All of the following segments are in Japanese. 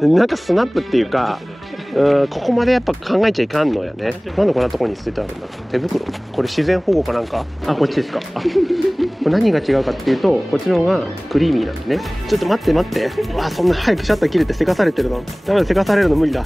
なんかスナップっていうかうんここまでやっぱ考えちゃいかんのやね。なんでこんなとこに捨ててあるんだろう。手袋？これ自然保護かなんか？あこっちですか。あこれ何が違うかっていうとこっちの方がクリーミーなんでね。ちょっと待って待って。うわそんな早くシャッター切れてせかされてるの。ダメだせかされるの無理だ。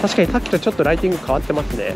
確かにさっきとちょっとライティング変わってますね。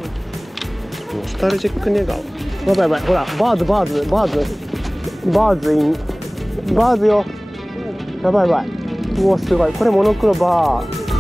ノスタルジックネガーやばいやばい。ほら birds birds birds。birds in。バーズよ。やばいやばいうおすごい。これモノクロバー。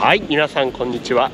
はい皆さんこんにちは。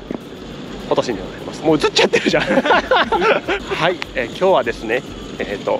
今年にございます。もう映っちゃってるじゃん。はい、えー今日はですねえっ、と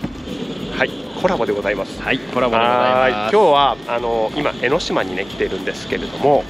はいコラボでございます。はい、コラボでございます。今日はあの今江ノ島にね来てるんですけれども、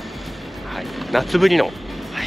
はい、夏ぶりの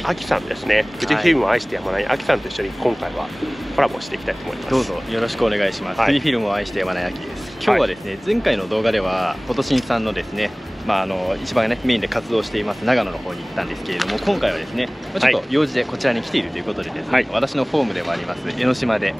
アキさんですね、富士フィルムを愛してやまないアキさんと一緒に今回はコラボしていきたいと思います。どうぞよろしくお願いします。はい。フィルムを愛して山根明です。今日はですね、前回の動画ではフォトシンさんのですね、まああの一番ねメインで活動しています長野の方に行ったんですけれども、今回はですね、まあちょっはと用事でこちらに来ているということでですね、はい。私のホームでもあります江ノ島で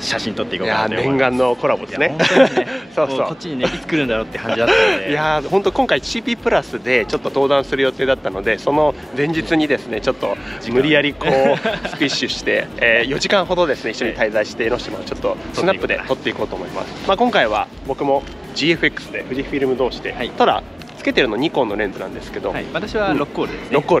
写真撮っていこいうかなと思います。念願のコラボですね。いや本当にねそうそう。もこっちにねいつ来るんだろうって感じだったので、いやー本当今回 CP プラスでちょっと登壇する予定だったのでその前日にですねちょっと無理やりこうスピッシュして、えー4時間ほどですね一緒に滞在して江ノ島をちょっとスナップで撮っていこうと思います。まあ今回は僕も GFX で富士フィルム同士で、はい。ただつけてるのニコンのレンズなんですけど、はい、私はロックオールですね。ロックオー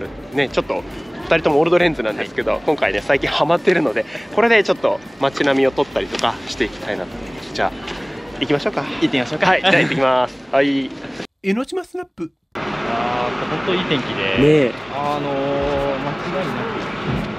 ルねちょっと2人ともオールドレンズなんですけど、今回ね最近ハマってるのでこれでちょっと街並みを撮ったりとかしていきたいなと思います。じゃあ行きましょうか。行ってみましょうか。はい。じゃあ行ってきます。はい。江ノ島スナップ。あー本当いい天気で。ねえ。あのー、間違いなく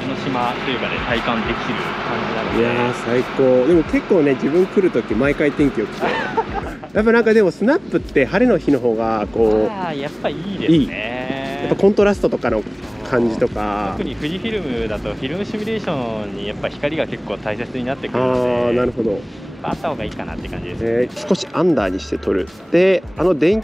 江ノ島というかね体感できる感じなので。いやー最高。でも結構ね自分来る時毎回天気良くて。やっぱなんかでもスナップって晴れの日の方がこあーやっぱいいですね。うやっぱコントラストとかの感じとか。特に富士フィルムだとフィルムシミュレーションにやっぱ光が結構大切になってくあるので。あなるほど、あった方がいいかなって感じです、えー少しアンダーにして撮る。であの電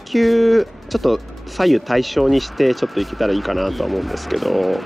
球ちょっと左右対称にしてちょっといけたらいいかなとは思うんですけど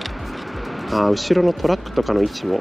あー後ろのトラックとかの位置も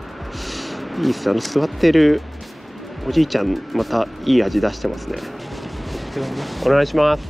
いいっすあの座ってるおじいちゃんまたいい味出してますね。お願いします。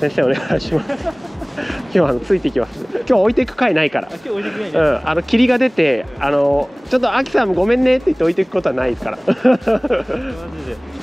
先生お願いします。今日はあのついていきます今日置いていく回ないから。あ今日置いてくれない。んですうん、あの霧が出てあのちょっとアキさんごめんねって言って置いていくことはないですから。マジで。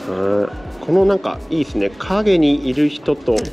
うん。このなんかいいですね。影にいる人とそ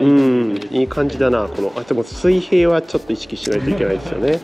うん。いい感じだな。このあでも水平はちょっと意識しないといけないですよね。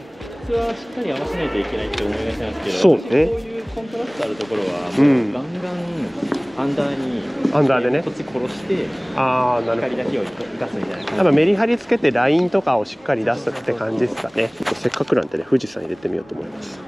普通はしっかり合わせないといけないって思いがちなんですけどそうね。こういうコントラストあるところはもううん。ガンガンアンダーにアンダーでね。こっち殺してああなるほど。光だけを生かすみたいな感じやっぱメリハリつけてラインとかをしっかり出すって感じですかね。せっかくなんでね富士山入れてみようと思います。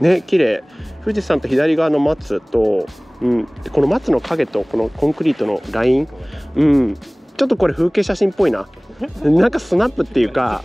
ね。綺麗。富士山と左側の松と、うん、でこの松の影とこのコンクリートのライン、うん、ちょっとこれ風景写真っぽいな。なんかスナップっていうか、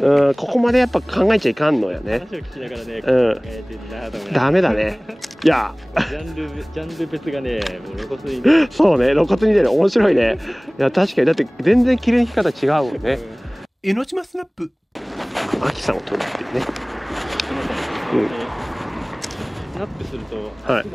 うん、ここまでやっぱ考えちゃいかんのやね。話を聞きながらね、うん。考えてんなと思いダメだね。いや。ジャンルジャンル別がねもう露骨にね。そうね露骨に出る。面白いね。いや確かに。だって全然切り抜き方違うもんね。江ノ島スナップ。秋さんを撮るっていうね。うん。スナップするとはい。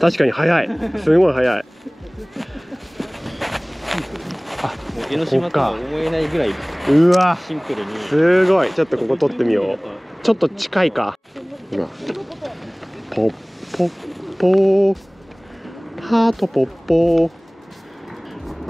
確かに早い。すごい早いもう江ノ島とは思えないぐらいうわシンプルに。すごいちょっとここ撮ってみようちょっと近いかほらポッポッポーハートポッポー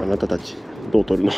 あなたたちどう撮るの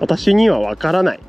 私に。はわからない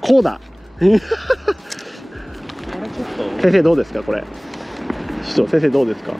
こうだ先生どうですかこれ師匠先生どうですか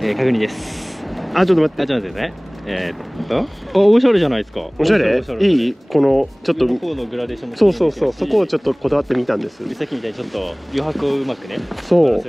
えー確認ですあちょっと待ってあちょっと待ってねえーっと。あおしゃれじゃないですか。おしゃれ？いいい？このちょっと。上の方のグラデーションもそうそうそう。そこをちょっっとこだわってみたんです。とさっきみたいにちょっと余白をうまくね。そう。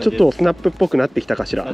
ちょっとスナップっぽくなってきたかしら。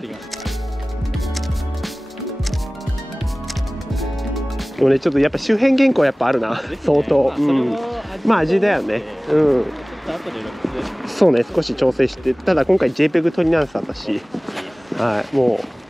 もうねちょっとやっぱ周辺原稿やっぱあるな。相当。うん。まあ味だよね。うん。そうね少し調整して。ただ今回 JPEG 撮り直しただし。はい。もう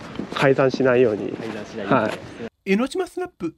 改ざんしないように。改ざんしないはい。江ノ島スナップ。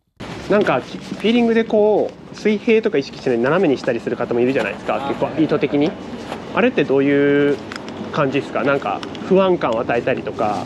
なんかフィーリングでこう水平とか意識しないで斜めにしたりする方もいるじゃないですか。結構意図的に。あれってどういう感じですか？なんか不安感を与えたりとか。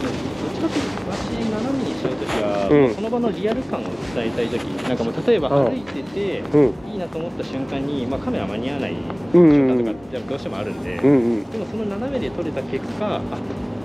どっちかというと私斜めにしちゃうときは、うん。その場のリアル感を伝えたいとき。なんかもう例えばうん。歩いてて、うん。いいなと思った瞬間に、まあ、カメラ間に合わない瞬間うんとかってどうしてもあるんで、うんうん。でもその斜めで撮れた結果あ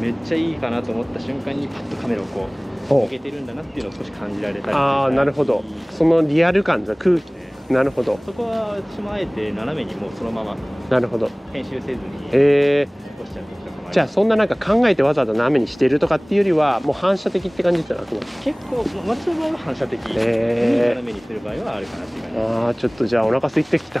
めっちゃいいかなと思った瞬間にパッとカメラをこうお向けてるんだなっていうのを少し感じられたりああなるほど。そのリアル感だ空気。なるほど。そこは私もあえて斜めにもうそのままなるほど。編集せずにえ残しちゃう時とかもあー、りじゃあそんななんか考えてわざわざ斜めにしてるとかっていうよりはもう反射的って感じですよね結構まあ私の場合は反射的。斜めにする場合はあるかなっていう感じ。ああちょっとじゃあお腹空いてきた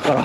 から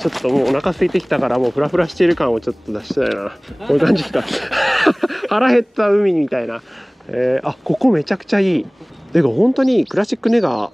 ちょっともうお腹空いてきたからもうフラフラしてる感をちょっと出したいな。こういう感じですか？腹減った海みたいな。えー、あここめちゃくちゃいい。てか本当にクラシックネガ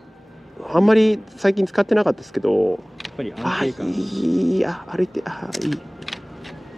あんまり最近使ってなかったですけど。やっぱりあ安定感。いい。あ歩いてあいい。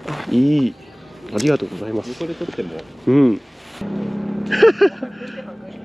あいいありがとうございます。横で撮っても。うん。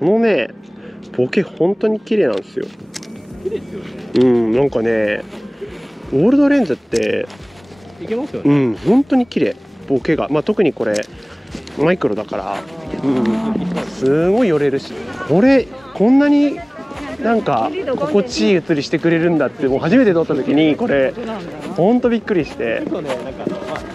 このねボケ本当に綺麗なんですよ。綺麗ですよね。うんなんかねオールドレンズっていけますようね、ん本当に綺麗。ボケが。まあ特にこれマイクロだからうんすごい寄れるしこれこんなになんか心地いい写りしてくれるんだってもう初めて撮った時にこれほんとびっくりして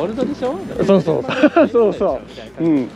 オールドでしょ？そうそう。そうそう。うん。思っ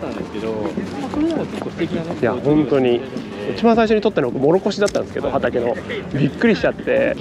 たんですけど、まあ、それでも結構素敵なねいや本当に。一番最初に撮ったのがもろこしだったんですけど畑のびっくりしちゃって。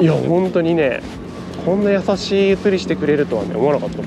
いいや本当にねこんな優しい写りしてくれるとはね思わなかったもん。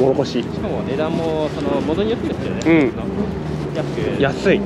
もろこし。しかも値段もその元によってですよね、うん。安い。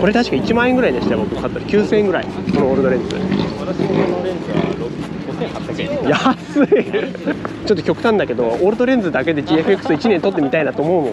これ確か1万円ぐらいでしたよ僕買ったら9000円ぐらい。このオールドレンズ。私もこのレンズは5800円安い。ちょっと極端だけどオールドレンズだけで GFX1 年撮ってみたいなと思うもん。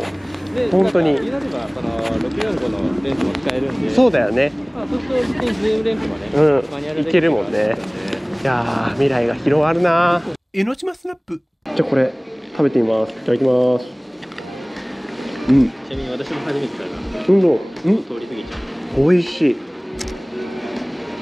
で本当に。なればその645のレンズも使えるんでそうだよね。まあ、そうすると別にズームレンズもね、うん。いけるもんね。いやー未来が広がるな。江ノ島スナップ。じゃあこれ食べてみます。いただきます。うん。ちなみに私も初めて食べまうんどうすん通り過ぎちゃう。美味しい。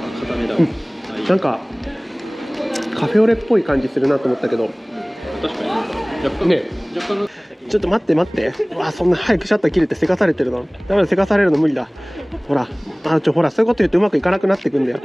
あ固めだわ、うん。なんかカフェオレっぽい感じするなと思ったけど。確かに。ね。若干。のちょっと待って待って。うわそんな早くシャッター切れてせかされてるの。ダメだせかされるの無理だ。ほらあちょほらそういうこと言うとうまくいかなくなってくんだよ。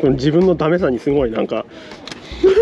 この自分のダメさにすごいなんか。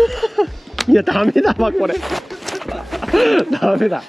いやダメだわこれ。ダメだ。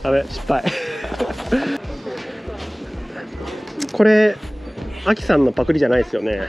ダメ失敗。これアキさんのパクリじゃないですよね。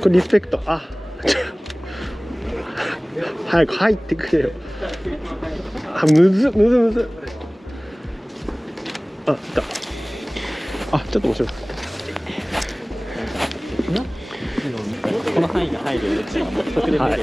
これリスペクト。あ早く入ってくれよ。あむずむずむず。あ来た。あちょっと面白い。この範囲が入るよねっていうのが目測で出てる、はい。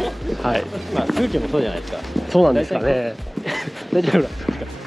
はい。まあ空気もそうじゃないですか。そうなんですかね大体ほら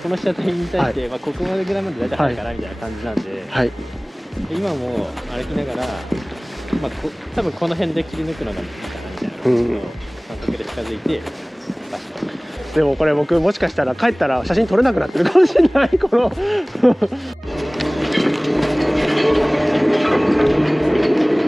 この被写体に対して、まあ、ここまでぐらいまで大体入るかなみたいな感じなんで、はい。で今も歩きながら、まあ、こ多分この辺で切り抜くのがいいかなみたいな。感じの感覚で近づいて、でもこれ僕もしかしたら帰ったら写真撮れなくなってるかもしれないこの。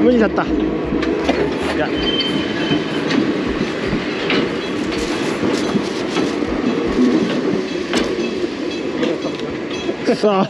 無理だった。いやくそ。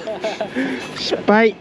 失敗。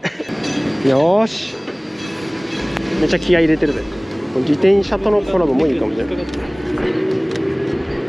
よし。めっちゃ気合い入れてるぜ。自転車とのコラボもいいかもしれない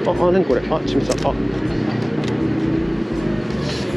あ、あ、なにこれあ、清水さん。あ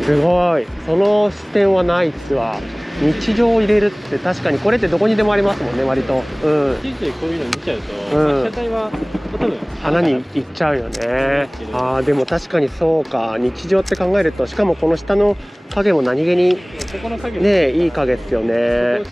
すごい。その視点はないっすわ。日常を入れるって確かにこれってどこにでもありますもんね割と。うん。ついついこういうの見ちゃうと、うんまあ被写体は多分花に行っちゃうよね。あーでも確かにそうか。日常って考えるとしかもこの下の影も何気にここの影もねいい影っすよね。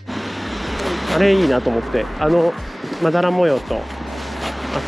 あれいいなと思って。あのまだら模様とあ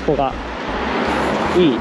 そこがいい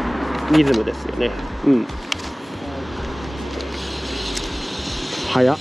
リズムですよね。うん。早っ。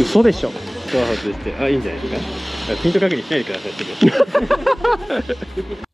嘘でしょ。スワハ外してあいいんじゃないですか。ピント確認しないでください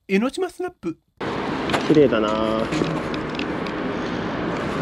江ノ島スナップ。綺麗だな。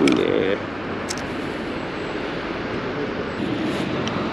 いいね。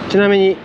ちなみに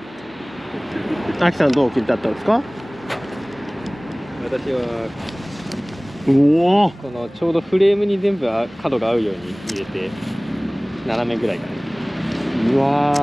あきさんどうお切りだったんですか？私はおお。このちょうどフレームに全部あ角が合うように入れて斜めぐらいかなうわ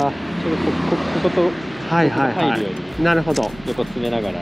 ちょうどこここことーはいはい。は入るようにいなるほど。横詰めながら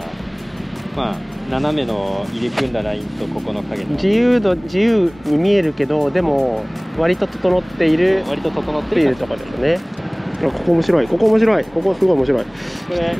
まあ斜めの入り組んだラインとここの影の。自由度自由に見えるけどでも割と整っている割と整っってていうるところですね。あここ面白い。ここ面白い。ここすごい面白い。これ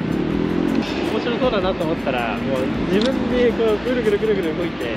面白そうだなと思ったらもう自分でこうぐるぐるぐるぐる動いて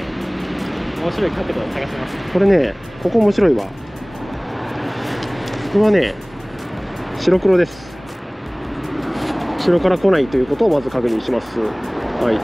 面白い角度を探します。これねここ面白いわ。これはね白黒です。白から来ないということをまず確認します。はい。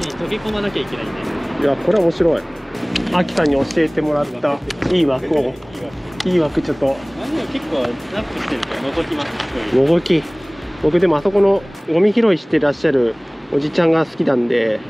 街に溶け込まなきゃいけないんでいやこれは面白いアキさんに教えてもらったいい枠を。いい枠ちょっと。結構スナップしてると覗きますこういう動き。僕でもあそこのゴミ拾いしてらっしゃるおじちゃんが好きなんで。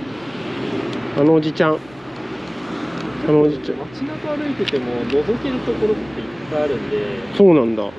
あのおじちゃん。あのおじちゃん。街中歩いてても覗けるところっていっぱいあるんで。そうなんだ。こ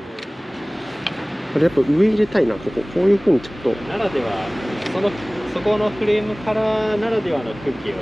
れやっぱ上入れたいなここ。こういうふうにちょっと。ならではそのそこのフレームからならではの空気を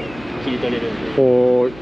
切り取れるんで。はーい。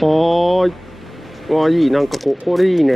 はーい。わあいいなんかここれいいね。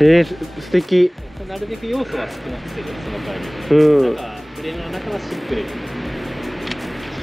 えー、す素敵。なるべく要素は少なくするその代わり。うん。なんかフレームの中はシンプルにし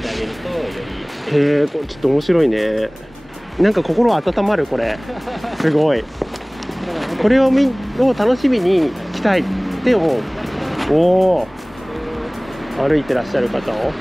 てあげるとよりへえちょっと面白いね。なんか心温まるこれ。すごい。これをみを楽しみに来たいって思う。おお歩いてらっしゃる方を。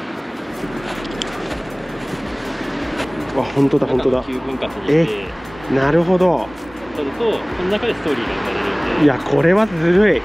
わ本当だ本当だ。急分割にして。なるほど。撮るとこの中でストーリーが生まれるんで。いやこれはずるい。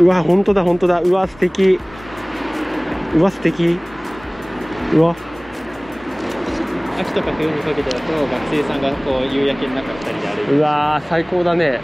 うわ本当だ本当だ。うわ素敵。うわ素敵。うわ。秋とか冬にかけてだと学生さんがこう夕焼けの中2人で歩いてうわ最高だね。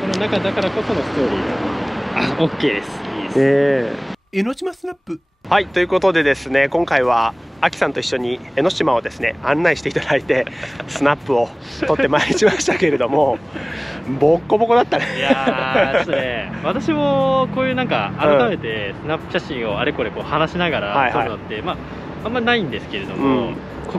この中だからこそのストーリーが。あですいいですええ江ノ島スナップ。はいということでですね今回はアキさんと一緒に江ノ島をですね案内していただいてスナップを撮ってまいりましたけれども ボッコボコだったね。いやーね。私もこういうなんか改めてスナップ写真をあれこれこう話しながはいはいら撮るのって、まああんまないんですけれども、うんこ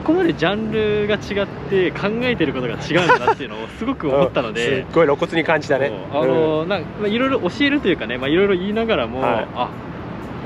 こまでジャンルが違って考えてることが違うんだなっていうのをすごく思ったのうん。で、すっごい露骨に感じたね。あのなんかまあいろいろ教えるというかね、まあ、いろいろ言いながらも、はい。あ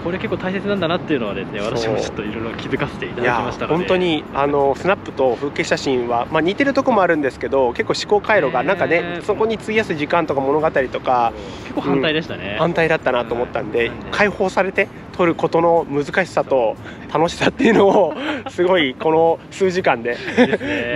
これ結構大切なんだなっていうのはですね私もちょっといろいろ気づかせていただきましたので。本当にあのスナップと風景写真は、まあ、似てるとこもあるんですけど結構思考回路がなんかね、ねそこに費やす時間とか物語とか結構反対でしたね、反対だったなと思ったんで、うん。解放されて撮ることの難しさと楽しさっていうのをすごいこの数時間で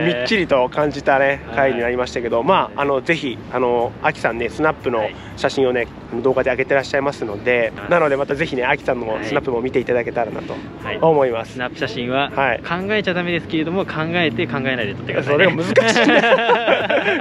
みっちりと感じたねはい。回になりましたけど、まああのぜひあのアキさんねスナップのはい。写真をね動画で上げてらっしゃいますので、はい。なのでまたぜひねアキさんのはい。スナップも見ていただけたらなとはい。思います。スナップ写真ははい。考えちゃダメですけれども考えて考えないで撮ってください、ね、それが難しい。ね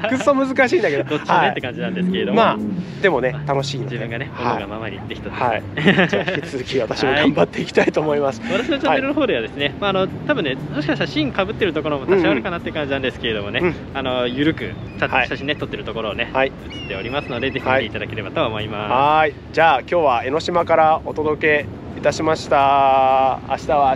くっそ難しいんだけど。どっちもねって感じなんですけれども、まあでもね楽しい自分がねはい。思うがままにできたと、はい、じゃあ引き続き私も頑張っていきたいと思います。私のチャンネルの方ではですね、まあ、あの多分ねもしかしたらシーンかぶってるところも多少あるかなって感じなんですけれどもね、うんあの緩くたはい写真ね撮ってるところをね、はい写っておりますのでぜひ見ていただければと思いまはーい、じゃあ今日は江ノ島からお届けいたしました。明日は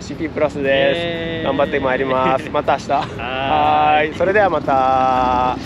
CP プラスです。えー頑張ってまいります。また明日。はい、それではまた。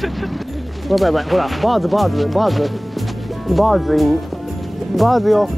やばいやばい、ほら、 birds birds birds birds in birds よ。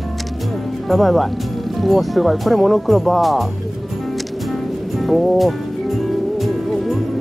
やばいやばい。うおすごい、これモノクロバー。おお。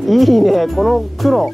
いいね、この黒。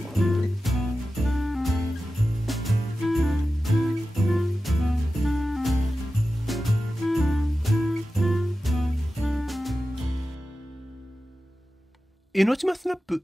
江ノ島スナップ